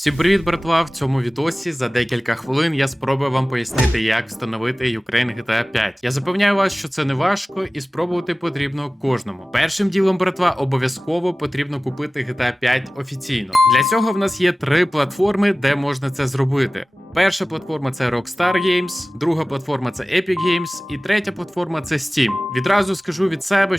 Всім привіт, братва! В цьому відосі за декілька хвилин я спробую вам пояснити, як встановити Ukraine GTA 5. Я запевняю вас, що це не важко і спробувати потрібно кожному. Першим ділом, братва, обов'язково потрібно купити GTA 5 офіційно. Для цього в нас є три платформи, де можна це зробити. Перша платформа це Rockstar Games, друга платформа це Epic Games, і третя платформа це Steam. Відразу скажу від себе,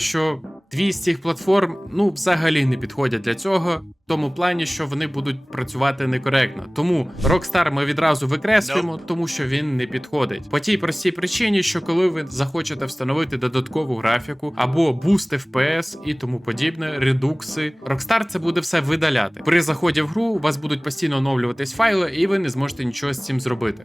що дві з цих платформ ну взагалі не підходять для цього, в тому плані, що вони будуть працювати некоректно. Тому Rockstar ми відразу викреслюємо, тому що він не підходить. По тій простій причині, що коли ви захочете встановити додаткову графіку або буст FPS і тому подібне, редукси, Rockstar це буде все видаляти. При заході в гру у вас будуть постійно оновлюватись файли, і ви не зможете нічого з цим зробити.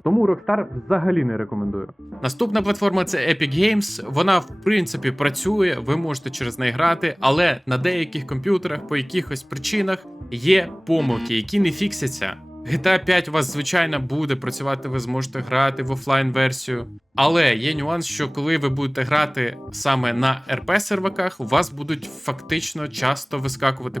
Тому Rockstar взагалі не рекомендую. Наступна платформа це Epic Games. Вона в принципі працює, ви можете через неї грати, але на деяких комп'ютерах по якихось причинах є помилки, які не фіксяться. GTA 5 у вас, звичайно, буде працювати, ви зможете грати в офлайн версію. Але є нюанс, що коли ви будете грати саме на РП серваках, у вас будуть фактично часто вискакувати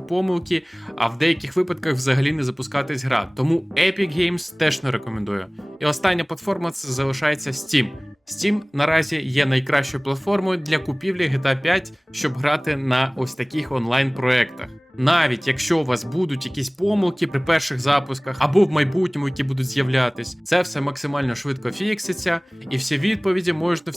помилки, а в деяких випадках взагалі не запускатись гра. Тому Epic Games теж не рекомендую. І остання платформа це залишається Steam. Steam наразі є найкращою платформою для купівлі GTA 5, щоб грати на ось таких онлайн-проектах. Навіть якщо у вас будуть якісь помилки при перших запусках або в майбутньому, які будуть з'являтись, це все максимально швидко фікситься, і всі відповіді можна в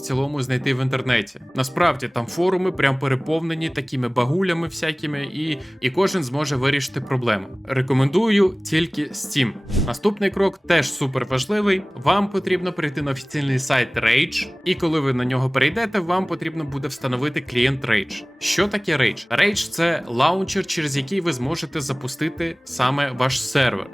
цілому знайти в інтернеті. Насправді там форуми прям переповнені такими багулями всякими, і, і кожен зможе вирішити проблему. Рекомендую тільки Steam. Наступний крок теж супер важливий. Вам потрібно перейти на офіційний сайт Rage, і коли ви на нього перейдете, вам потрібно буде встановити клієнт Rage. Що таке Rage? Rage це лаунчер, через який ви зможете запустити саме ваш сервер.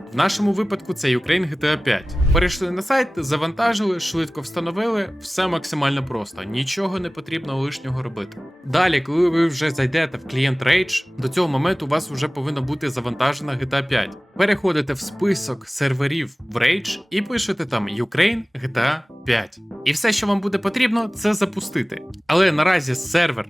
В нашому випадку це Ukraine GTA 5. Перейшли на сайт, завантажили, швидко встановили, все максимально просто, нічого не потрібно лишнього робити. Далі, коли ви вже зайдете в клієнт Rage, до цього моменту у вас вже повинна бути завантажена GTA 5. Переходите в список серверів в Rage і пишете там Ukraine GTA 5. І все, що вам буде потрібно, це запустити. Але наразі сервер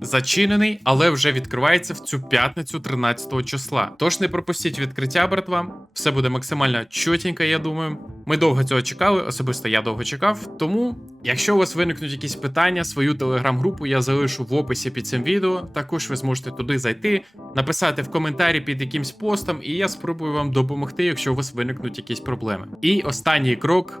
зачинений, але вже відкривається в цю п'ятницю 13 числа. Тож не пропустіть відкриття, братва. Все буде максимально чотенько, я думаю. Ми довго цього чекали, особисто я довго чекав. Тому, якщо у вас виникнуть якісь питання, свою телеграм-групу я залишу в описі під цим відео. Також ви зможете туди зайти, написати в коментарі під якимсь постом, і я спробую вам допомогти, якщо у вас виникнуть якісь проблеми. І останній крок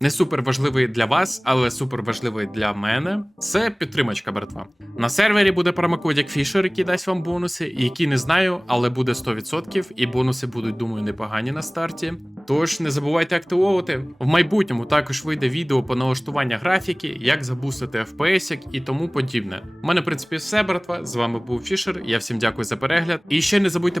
не супер важливий для вас, але супер важливий для мене. Це підтримочка, братва. На сервері буде промокодик Fisher, який дасть вам бонуси, які не знаю, але буде 100%, і бонуси будуть, думаю, непогані на старті. Тож не забувайте активовувати. В майбутньому також вийде відео по налаштуванню графіки, як забустити FPS і тому подібне. У мене, в принципі, все, братва. З вами був Фішер. Я всім дякую за перегляд. І ще не забудьте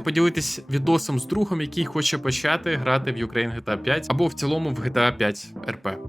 поділитись відосом з другом, який хоче почати грати в Ukraine GTA 5 або в цілому в GTA 5 RP.